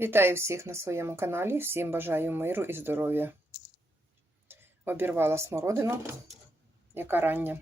Вітаю всіх на своєму каналі. Всім бажаю миру і здоров'я. Обірвала смородину, яка рання.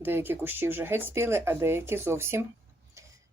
Деякі кущі вже геть спіли, а деякі зовсім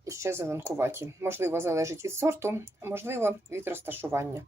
іще зеленкуваті. Можливо, залежить від сорту, можливо, від розташування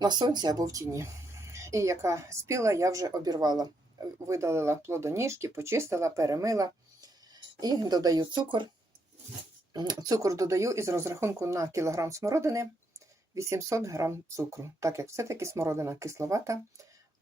на сонці або в тіні. І яка спіла, я вже обірвала. Видалила плодоніжки, почистила, перемила і додаю цукор. Цукор додаю із розрахунку на кілограм смородини 800 грам цукру, так як все-таки смородина кисловата,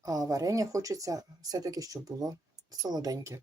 а варення хочеться все-таки, щоб було солоденьке.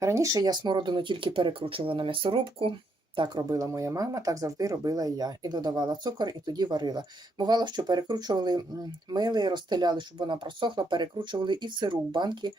Раніше я смородину тільки перекручувала на м'ясорубку. Так робила моя мама, так завжди робила і я. І додавала цукор, і тоді варила. Бувало, що перекручували, мили, розстеляли, щоб вона просохла, перекручували і сиру в банки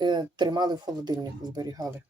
е, тримали в холодильнику, зберігали.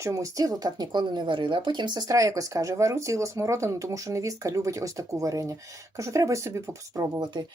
Чомусь цілу так ніколи не варила. А потім сестра якось каже: вару цілу смородину, тому що невістка любить ось таку варення. Кажу, треба й собі спробувати.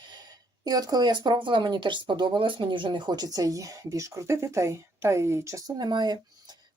І от коли я спробувала, мені теж сподобалось, мені вже не хочеться її більш крутити, та й, та й часу немає.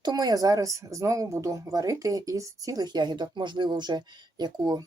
Тому я зараз знову буду варити із цілих ягідок. Можливо, вже яку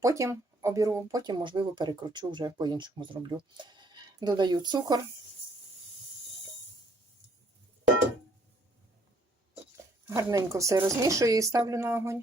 потім обіру, потім, можливо, перекручу, вже по-іншому зроблю. Додаю цукор. Гарненько все розмішую і ставлю на огонь.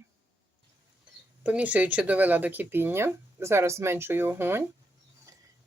Помішуючи, довела до кипіння. Зараз зменшую огонь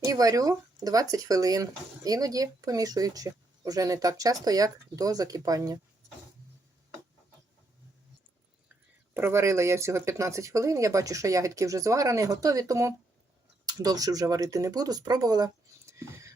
і варю 20 хвилин, іноді помішуючи. Уже не так часто, як до закипання. Проварила я всього 15 хвилин. Я бачу, що ягідки вже зварені, готові, тому довше вже варити не буду. Спробувала.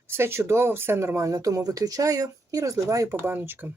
Все чудово, все нормально. Тому виключаю і розливаю по баночкам.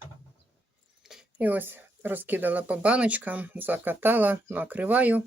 І ось розкидала по баночкам, закатала, накриваю.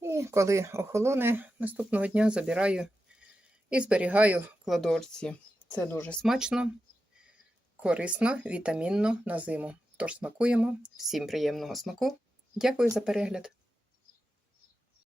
І коли охолоне, наступного дня забираю і зберігаю в кладорці. Це дуже смачно, корисно, вітамінно на зиму. Тож смакуємо. Всім приємного смаку. Дякую за перегляд.